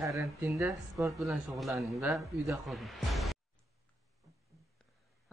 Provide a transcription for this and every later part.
karantinda sport bilan shug'ullaning va uyda qoling.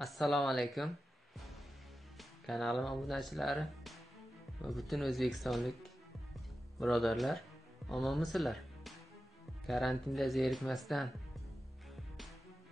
Assalomu alaykum. Kanalim obunachilari va butun o'zbekistonlik birodarlar omonmisizlar? Karantinda zerikmasdan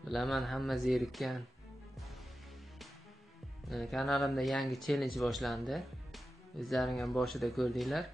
bilaman hamma zerikkan. Kanalimda yangi chellenj boshlandi. O'zlaring ham boshida ko'rdinglar.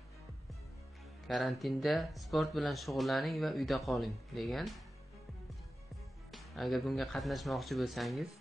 Karantinda sport bilan shug'ullaning va uyda qoling degan. Agar bunga qatnashmoqchi bo'lsangiz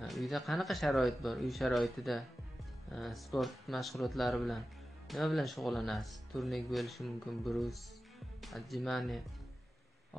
e, uyda qanaqa sharoit bor? Uy sharoitida e, sport mashg'ulotlari bilan nima bilan shug'ullanasiz? Turnik bo'lishi mumkin brus отжимание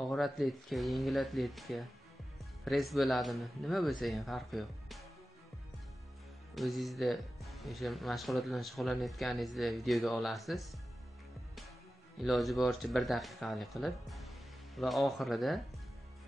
og'ir atletika yengil atletika press bo'ladimi? Nima bo'lsa ham farqi yo'q. O'zingizda o'sha mashg'ulot bilan shug'ullanayotganingizda videoga olasiz. Iloji boricha bir daqiqalik qilib va oxirida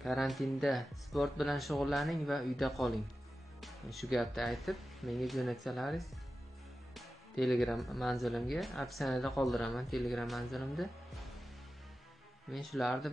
karantinda sport bilan shug'ullaning va uyda qoling. Shu gapni aytib menga jo'natsalaringiz telegram manzilimga opsiyada qoldiraman telegram manzilimda. Men shularni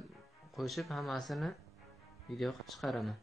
qo'shib hammasini video qilib chiqaraman.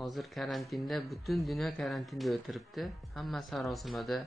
Hozir karantinda butun dunyo karantinda o'tiribdi. Hamma sarosimada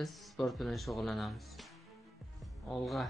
biz sport bilan shug'ullanamiz. Olg'a.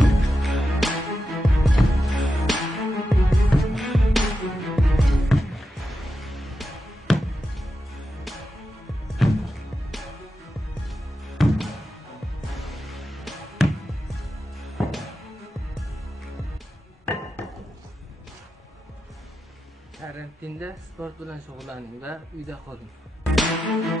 Karantinda sport bilan shug'ullaning va uyda qoling